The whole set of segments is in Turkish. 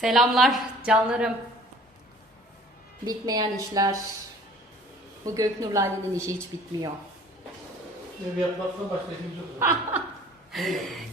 Selamlar canlarım. Bitmeyen işler. Bu Göknur Lale'nin işi hiç bitmiyor. Ev yapmaktan başka işimiz yok.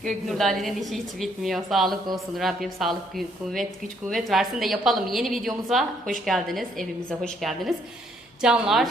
Göknur Lale'nin işi hiç bitmiyor. Sağlık olsun Rabbim sağlık, kuvvet, güç kuvvet versin de yapalım. Yeni videomuza hoş geldiniz. Evimize hoş geldiniz. Canlar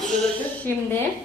şimdi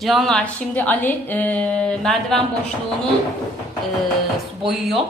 Canlar şimdi Ali e, merdiven boşluğunu e, boyuyor.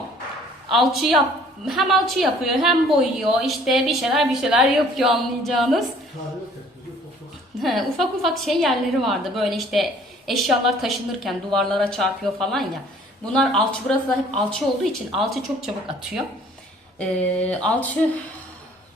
Alçı yap hem alçı yapıyor hem boyuyor. İşte bir şeyler bir şeyler yapıyor anlayacağınız. Ufak ufak şey yerleri vardı böyle işte eşyalar taşınırken duvarlara çarpıyor falan ya. Bunlar alçı burası hep alçı olduğu için alçı çok çabuk atıyor. Ee, alçı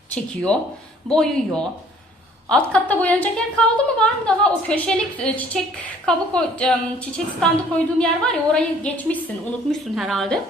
çekiyor, boyuyor. Alt katta boyanacak yer kaldı mı var mı daha? O köşelik e, çiçek kabı e, çiçek standı koyduğum yer var ya orayı geçmişsin, unutmuşsun herhalde.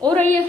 Orayı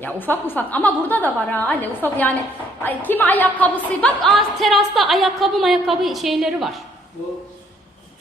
Ya ufak ufak ama burada da var ha Ali ufak yani ay, kim ayakkabısı bak aa, terasta ayakkabı ayakkabı şeyleri var. Bu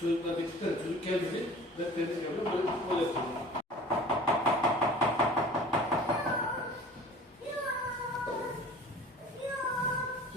çocuklar çocuk gelmedi. Ben temiz yapıyorum, böyle yapıyorum.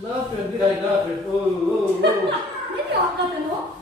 Ne yapıyorsun Dilay, ne yapıyorsun? Oo, oo, oo. Ne diyor kadın o?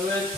Evet.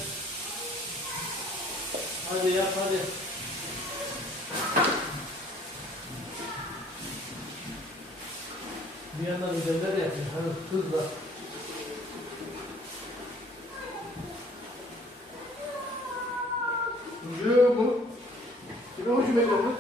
Hadi yap hadi. Bir yandan üzerinde de yapayım. Hadi hızla. Ucu bu. Kime ucu bekliyorsun?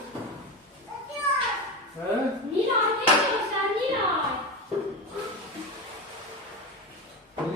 He? Nilay ne diyorsun sen Nilay?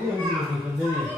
Nereye ucu bekliyorsun? Nereye? Sen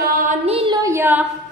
ja, ni lo ja.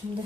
Şimdi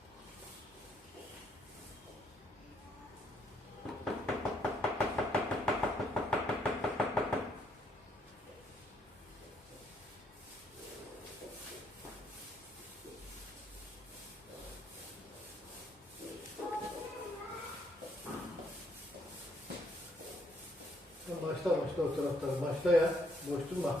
başla o taraftan. Başla ya. Boş durma.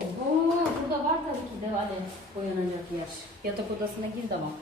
Oho, burada var tabii ki de hadi boyanacak yer. Yatak odasına gir de bak.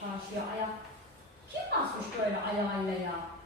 Karşıya ayak. Kim basmış böyle ayağıyla ya?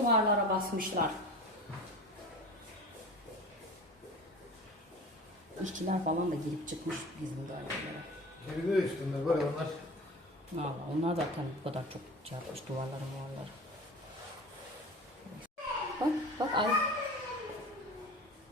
Duvarlara basmışlar. İşçiler falan da girip çıkmış biz burada ayaklara. Geride onlar var ya onlar. Valla onlar zaten bu kadar çok çarpmış duvarları muvarları. Bak bak ay.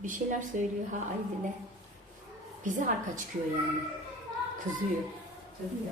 Bir şeyler söylüyor ha ay dile. Bize arka çıkıyor yani. Kızıyor. Tabii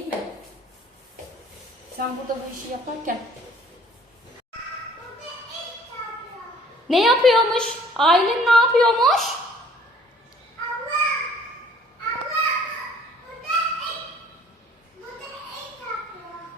Şey mi? Sen burada bu işi yaparken ne yapıyormuş? Aylin ne yapıyormuş?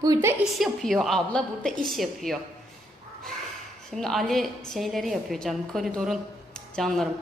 Burada iş yapıyor abla, burada iş yapıyor. Şimdi Ali şeyleri yapıyor canım, koridorun canlarım.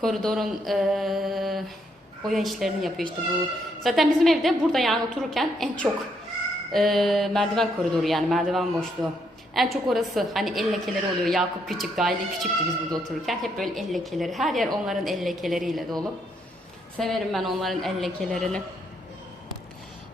Koridorun eee, boya işlerini yapıyor işte bu. Zaten bizim evde burada yani otururken en çok eee, merdiven koridoru yani merdiven boşluğu. En çok orası hani el lekeleri oluyor. Yakup küçüktü, aile küçüktü biz burada otururken. Hep böyle el lekeleri. Her yer onların el lekeleriyle dolu. Severim ben onların el lekelerini.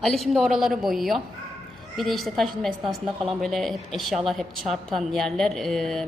Ali şimdi oraları boyuyor. Bir de işte taşınma esnasında falan böyle hep eşyalar hep çarpan yerler e,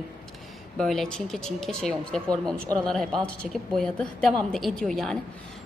böyle çinke çinke şey olmuş, deforme olmuş. Oralara hep alçı çekip boyadı. Devam da ediyor yani.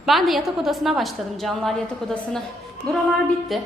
Ben de yatak odasına başladım. Canlar yatak odasını. Buralar bitti.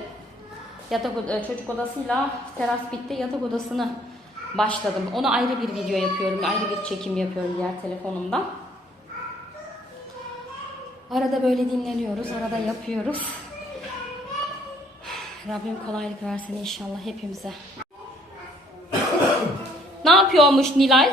Yatak e, çocuk odasıyla teras bitti. Yatak odasını başladım. Onu ayrı bir video yapıyorum. Ayrı bir çekim yapıyorum diğer telefonumdan. Arada böyle dinleniyoruz. Arada yapıyoruz. Rabbim kolaylık versin inşallah hepimize. Ne yapıyormuş Nilay?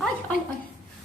Ay ay ay.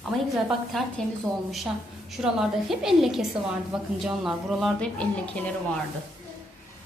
Ama ne güzel bak tertemiz olmuş ha. Şuralarda hep el lekesi vardı bakın canlar. Buralarda hep el lekeleri vardı.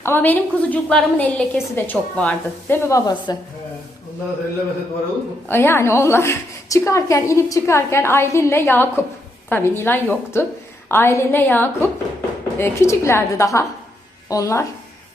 Ama benim kuzucuklarımın el lekesi de çok vardı. Değil mi babası? He, onlara da ellemese duvar olur mu? Yani onlar çıkarken inip çıkarken Aylin'le Yakup. Tabii Nilay yoktu. Aylin'le Yakup e, küçüklerdi daha onlar.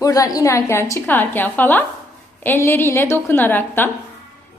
Buradan inerken çıkarken falan elleriyle dokunaraktan.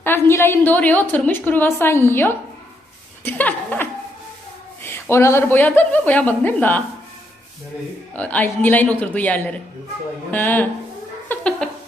Ah Nilay'ım da oraya oturmuş kruvasan yiyor. Oraları boyadın mı? Boyamadın değil mi daha? Nereyi? Ay Nilay'ın oturduğu yerleri. Ha.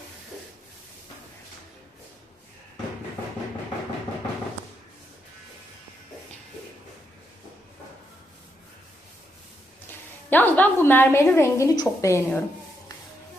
Yalnız ben bu mermerin rengini çok beğeniyorum.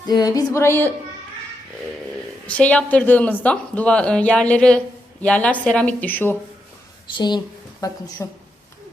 Ee, biz burayı şey yaptırdığımızda duvar e, yerleri yerler seramikti şu şeyin bakın şu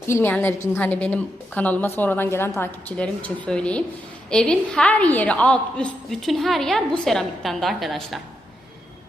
bilmeyenler için hani benim kanalıma sonradan gelen takipçilerim için söyleyeyim. Evin her yeri alt üst bütün her yer bu seramikten de arkadaşlar.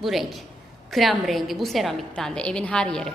Bu renk. Krem rengi bu seramikten de evin her yeri.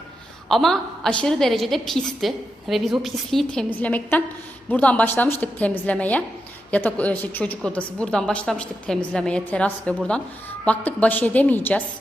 Ama aşırı derecede pisti ve biz o pisliği temizlemekten buradan başlamıştık temizlemeye. Yatak e, şey, çocuk odası buradan başlamıştık temizlemeye teras ve buradan. Baktık baş edemeyeceğiz.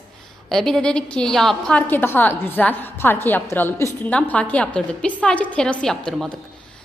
E, Bir de dedik ki ya parke daha güzel. Parke yaptıralım. Üstünden parke yaptırdık. Biz sadece terası yaptırmadık.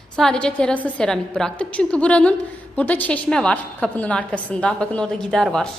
Sadece terası seramik bıraktık. Çünkü buranın burada çeşme var kapının arkasında. Bakın orada gider var.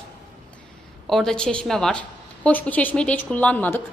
Orada çeşme var. Hoş bu çeşmeyi de hiç kullanmadık.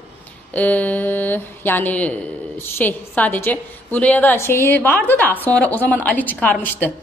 Ee, yani şey sadece buraya da şeyi vardı da sonra o zaman Ali çıkarmıştı.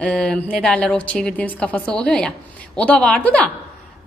Ee, ne derler o çevirdiğiniz kafası oluyor ya. O da vardı da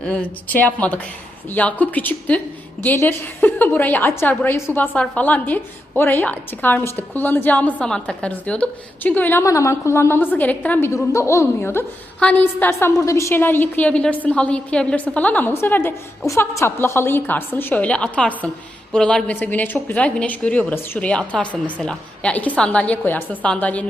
e, şey yapmadık. Yakup küçüktü. Gelir burayı açar, burayı su basar falan diye orayı çıkarmıştık. Kullanacağımız zaman takarız diyorduk. Çünkü öyle aman aman kullanmamızı gerektiren bir durumda olmuyordu. Hani istersen burada bir şeyler yıkayabilirsin, halı yıkayabilirsin falan ama bu sefer de ufak çaplı halı yıkarsın. Şöyle atarsın. Buralar mesela güneş çok güzel güneş görüyor burası. Şuraya atarsın mesela. Ya iki sandalye koyarsın sandalyenin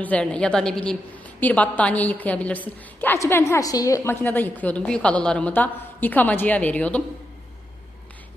üzerine ya da ne bileyim bir battaniye yıkayabilirsin. Gerçi ben her şeyi makinede yıkıyordum. Büyük halılarımı da yıkamacıya veriyordum.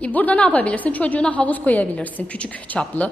E, Burada ne yapabilirsin? Çocuğuna havuz koyabilirsin. Küçük çaplı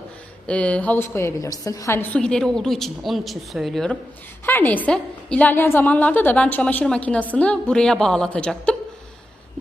e, havuz koyabilirsin. Hani su gideri olduğu için onun için söylüyorum. Her neyse ilerleyen zamanlarda da ben çamaşır makinesini buraya bağlatacaktım.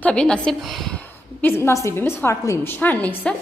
Tabii nasip bizim nasibimiz farklıymış. Her neyse.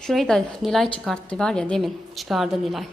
Şurayı da Nilay çıkarttı var ya demin çıkardı Nilay.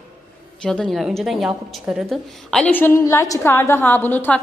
Cadı Nilay. Önceden Yakup çıkarırdı. Ali şunu Nilay çıkardı ha bunu tak.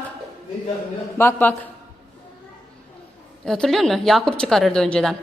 Bak bak. Hatırlıyor musun? Yakup çıkarırdı önceden.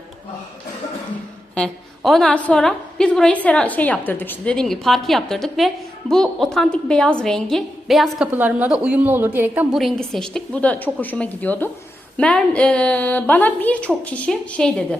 He. Ondan sonra biz burayı şey yaptırdık işte dediğim gibi parkı yaptırdık ve bu otantik beyaz rengi beyaz kapılarımla da uyumlu olur diyerekten bu rengi seçtik. Bu da çok hoşuma gidiyordu. Mer e, bana birçok kişi şey dedi.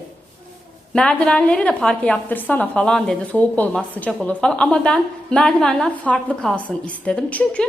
Merdivenleri de parke yaptırsana falan dedi. Soğuk olmaz, sıcak olur falan. Ama ben merdivenler farklı kalsın istedim. Çünkü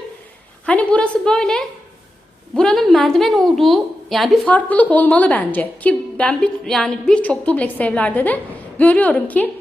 hani burası böyle buranın merdiven olduğu yani bir farklılık olmalı bence. Ki ben bir yani birçok dubleks evlerde de görüyorum ki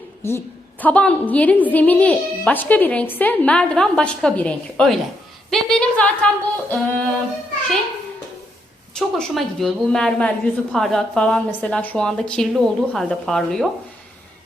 taban yerin zemini başka bir renkse merdiven başka bir renk. Öyle. Ve benim zaten bu eee, şey çok hoşuma gidiyor. Bu mermer yüzü parlak falan mesela şu anda kirli olduğu halde parlıyor.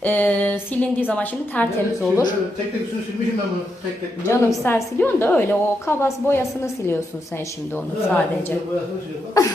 Ee, silindiği zaman şimdi tertemiz olur. Tek tek üstünü silmişim ben bunu. Tek tek. Canım sen siliyorsun da öyle o kabas boyasını siliyorsun sen şimdi onu sadece. Siliyor bak.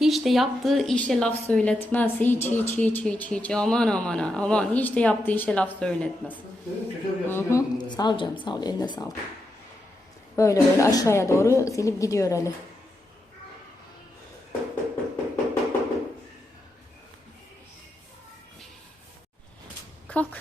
Hiç de yaptığı işe laf söyletmez. Hiç hiç hiç hiç hiç aman aman aman hiç de yaptığı işe laf söyletmez. Hı hı. Sağ ol canım sağ ol eline sağlık. Böyle böyle aşağıya doğru silip gidiyor Ali. Kalk.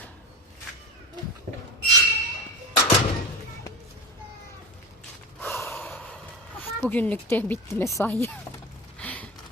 Bugünlük de bitti mesai.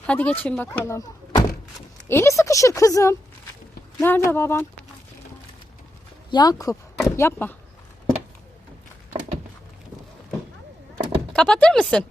Hadi geçin bakalım. Eli sıkışır kızım. Nerede baban? Yakup yapma. Kapatır mısın?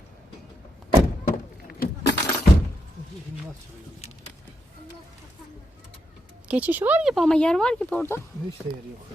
Geçiş var gibi ama yer var gibi orada. Hiç de yeri yok.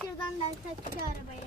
Şuradan ben taksi arabaya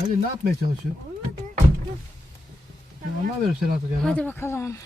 Hadi ne yapmaya çalışıyorsun? Olmadı. Ben anlamıyorum seni artık ya. Hadi bakalım.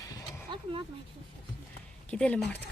Bakın ne yapmaya çalışıyorsun? Gidelim artık.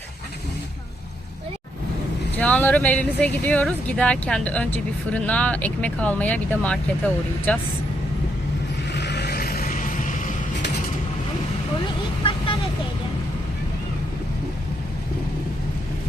Canlarım evimize gidiyoruz. Giderken de önce bir fırına ekmek almaya bir de markete uğrayacağız.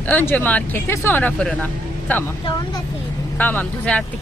Önce markete sonra fırına. Tamam. Tamam düzelttik.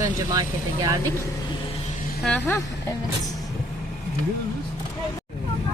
Önce markete geldik. Hı, evet.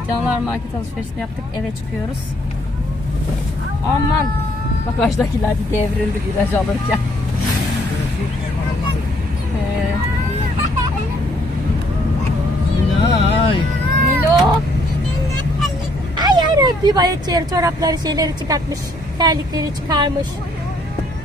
Canlar market alışverişini yaptık. Eve çıkıyoruz. Aman. Bagajdakiler bir devrildi viraj alırken. Ee, Ay. Milo. Yarabbim ayet çorapları şeyleri çıkartmış. Terlikleri çıkarmış.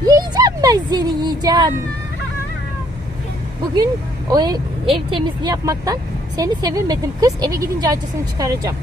Yiyeceğim ben seni yiyeceğim. Bugün o ev, ev temizliği yapmaktan seni sevemedim kız. Eve gidince acısını çıkaracağım.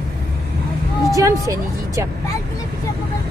Yiyeceğim seni yiyeceğim. Ben bile pijamaları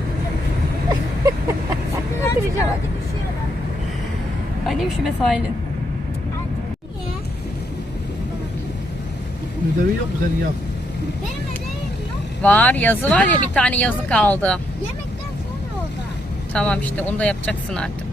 Götüreceğim. Hadi bir şey var. Annem şu mesainin. Niye? Ödevi yok mu senin yap? Benim. Var yazı var ya bir tane yazı kaldı. Yemekten sonra oldu. Tamam işte onu da yapacaksın artık.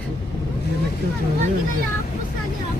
Yemekten sonra Hadi ne de önce? yap. Bu sen yap.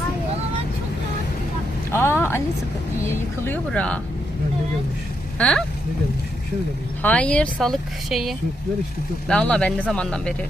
Hayır. O zaman çok rahat yap. Aa anne sıkı yıkılıyor bura. Ben ne gelmiş? Ha? Ne gelmiş? Bir şey mi? Hayır salık şeyi. Söktüler işte çok. Valla ben ne zamandan beri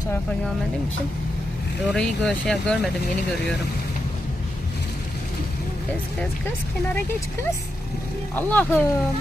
bu tarafa gelmediğim için orayı gö şey görmedim yeni görüyorum. Kız kız kız kenara geç kız. Allah'ım.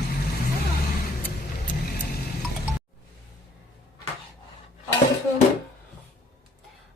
Altın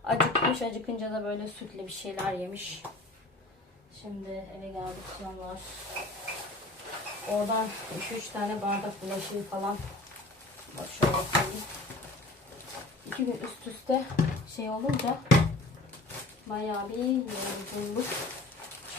acıkmış acıkınca da böyle sütle bir şeyler yemiş. Şimdi eve geldik canlar. Oradan 2-3 tane bardak bulaşığı falan. Bak şöyle koyayım. İki gün üst üste şey olunca bayağı bir yorgunluk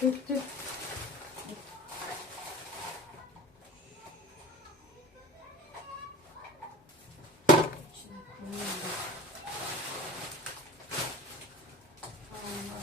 çöktü. Şimdi koyayım da. Allah.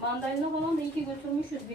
Mandalina falan da iyi ki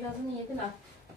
Birazını yediler.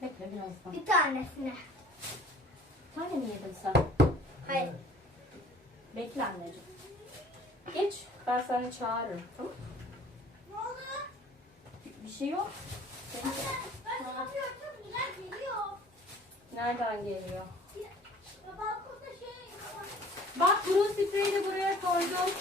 Bekle birazdan. Bir tanesine. Bir tane mi yedin sen? Hayır. Bekle anneciğim. Geç. Ben seni çağırırım. Tamam Ne oldu? Bir şey yok. Ben ne yapıyorum? Neler geliyor? Nereden geliyor? Balkonda şey... Bak bunun spreyi de buraya koydum.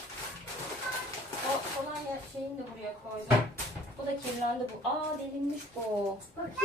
O kolonya şeyini de buraya koydum. Kirlendi bu. Aa delinmiş bu. Bakayım.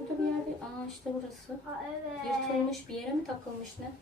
Burada bir yerde. Aa işte burası. Ha evet. Yırtılmış bir yere mi takılmış ne?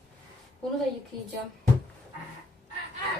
Bunu da yıkayacağım.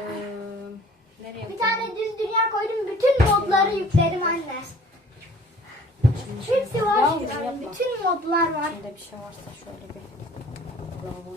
Ee, nereye Bir tane düz dünya koydum. Bütün modları yükledim anne. Hepsi var. Yalnız yapma. bütün modlar var. Şurada bir şey varsa şöyle bir.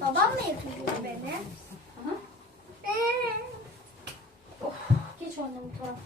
Babam mı yapıyor beni? Of, geç annem bu tarafa.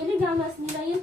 Gelir gelmez Nilay'ın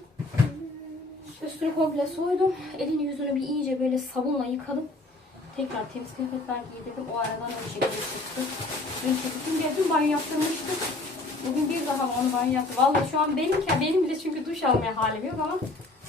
üstünü komple soydum. Elini yüzünü bir iyice böyle sabunla yıkadım. Tekrar temiz kıyafetler giydirdim. O aradan o şekilde çıktı. Dün çıktım dün banyo yaptırmıştık. Bugün bir daha onu banyo yaptı. Vallahi şu an benim, benim bile çünkü duş almaya halim yok ama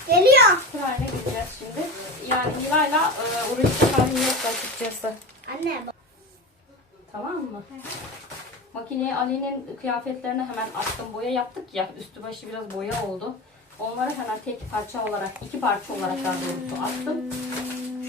Geliyor. sırayla gideceğiz şimdi. Yani Nilay'la e, uğraşacak halim yok açıkçası. Anne bak. Tamam mı? Makineye Ali'nin kıyafetlerine hemen attım. Boya yaptık ya. Üstü başı biraz boya oldu. Onları hemen tek parça olarak, iki parça olarak daha doğrusu attım.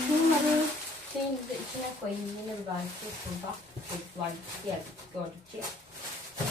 Şunları şeyin de içine koyayım. Yeni bir belki şurada. Çocuklar diğer gördükçe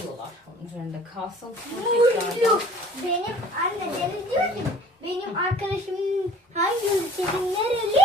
yiyorlar. Onun üzerinde kalsın. Tekrardan- Benim anne Deniz diyor ki benim arkadaşımın hangi ülkenin nereli?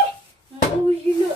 Muylu.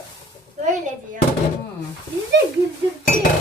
Öyle diyor. Hmm. Bizi de güldürtüyor.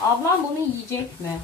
Ablam bunu yiyecek mi?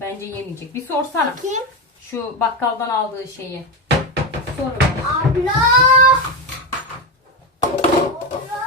Bence yemeyecek. Bir sorsana. Kim? Şu bakkaldan aldığı şeyi. Sor. Abla. Abla.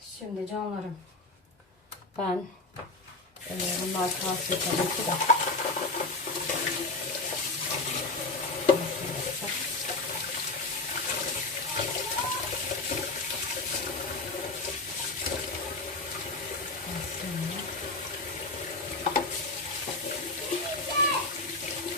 Şimdi canlarım ben e, bunlar kalsın tabii ki de.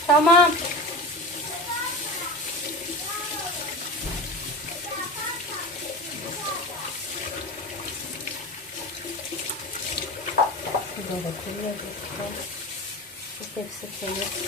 Tamam. Da koyuyoruz. Bu hepsi temiz.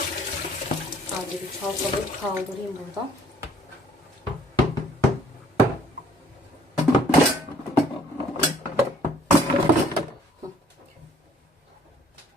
Hadi bir çalkalayıp kaldırayım buradan.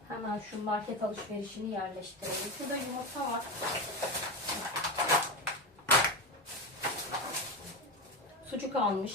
Hemen şu market alışverişini yerleştirelim. Şurada yumurta var. Sucuk almış.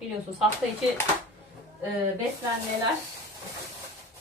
Biliyorsunuz hafta içi e, beslenmeler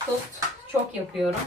tost çok yapıyorum.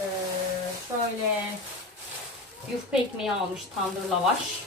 Ee, şöyle yufka ekmeği almış tandır lavaş.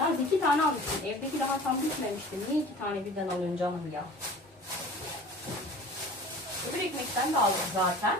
Yalnız iki tane almışsın. Evdeki daha tam bitmemişti. Niye iki tane birden alıyorsun canım ya? Ekmekten de aldım zaten.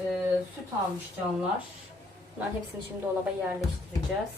Ee, süt almış canlar. Bunların hepsini şimdi dolaba yerleştireceğiz.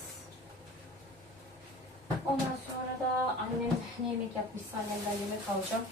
Ondan sonra da annem ne yemek yapmışsa annemden yemek alacağım.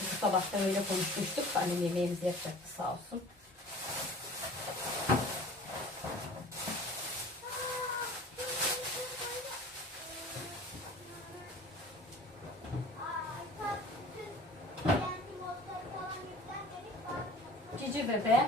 Bu sabah da öyle konuşmuştuk. Annem yemeğimizi yapacaktı sağ olsun. Cici bebe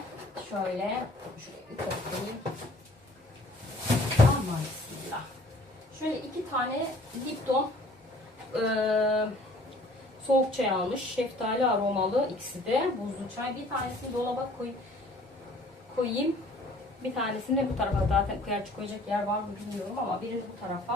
şöyle şuraya. Şöyle iki tane Lipton eee soğuk çay almış. Şeftali aromalı ikisi de buzlu çay. Bir tanesini dolaba koy, koyayım. Bir tanesini bu tarafa zaten kıyarcık koyacak yer var mı bilmiyorum ama birini bu tarafa.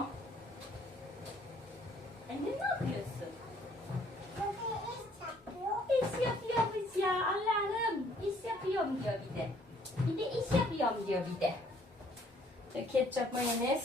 Anne ne yapıyorsun? İş yapıyormuş ya Allah'ım. İş yapıyorum diyor bir de. Bir diyor bir de. Ketçap, mayonez.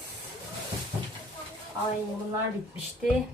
Ay bunlar bitmişti.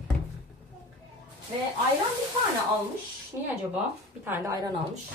Ve ayran bir tane almış. Niye acaba? Bir tane de ayran almış.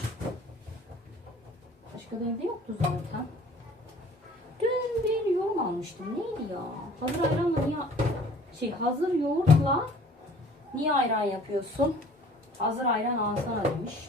Başka da evde yoktu zaten. Dün bir yorum almıştım. Neydi ya? Hazır ayranla niye... Şey hazır yoğurtla niye ayran yapıyorsun? Hazır ayran alsana demiş.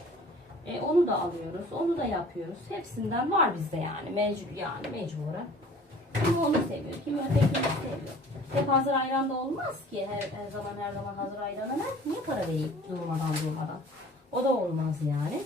E, onu da alıyoruz. Onu da yapıyoruz. Hepsinden var bizde yani. Mecbur yani mecburen. Kimi onu seviyor, kimi ötekini seviyor. Hep hazır ayran da olmaz ki. Her, her zaman her zaman hazır ayrana ben niye para vereyim durmadan durmadan. O da olmaz yani.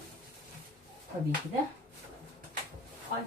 Tabii ki de. Ay.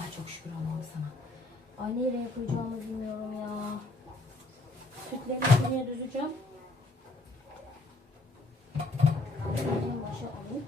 Ay çok şükür Allah'ım sana. Ay nereye koyacağımı bilmiyorum ya. Sütleri nereye düzeceğim? En başa alayım.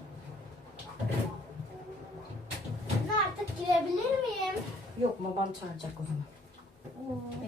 Anne artık girebilir miyim? Yok babam çağıracak o zaman.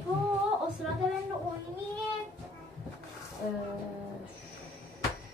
Oo, o sırada ben de oynayayım. Ee,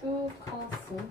şu kalsın.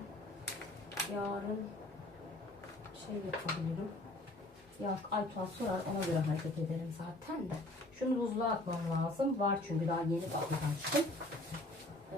Yarın şey yapabilirim. Ya Aytuğ sorar ona göre hareket ederim zaten de. Şunu buzluğa atmam lazım. Var çünkü daha yeni bakım açtım. Ee,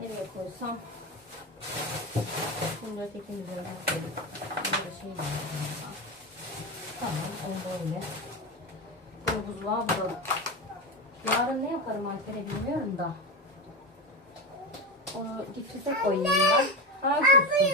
nereye koysam? Bunu da tekin üzerine koyayım. Burada şey var. Tamam, onu böyle. Bunu buzluğa vuralım. Yarın ne yaparım Alper'e bilmiyorum da. Onu difrize koyayım ben. Ha, kuzum.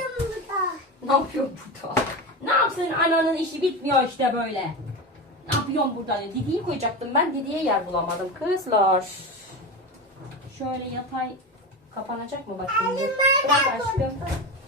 Ne yapıyorsun burada? Ne yapsın ananın işi bitmiyor işte böyle. Ne yapıyorsun burada? Didi'yi koyacaktım ben. Didi'ye yer bulamadım kızlar. Şöyle yatay kapanacak mı bakayım? bir? Bırak aşkım.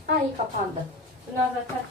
Ha iyi kapandı. Buna zaten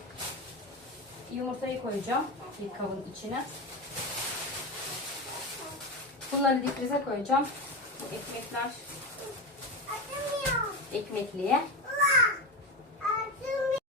yumurtayı koyacağım bir kabın içine. Bunları difrize koyacağım. Bu ekmekler ekmekliğe.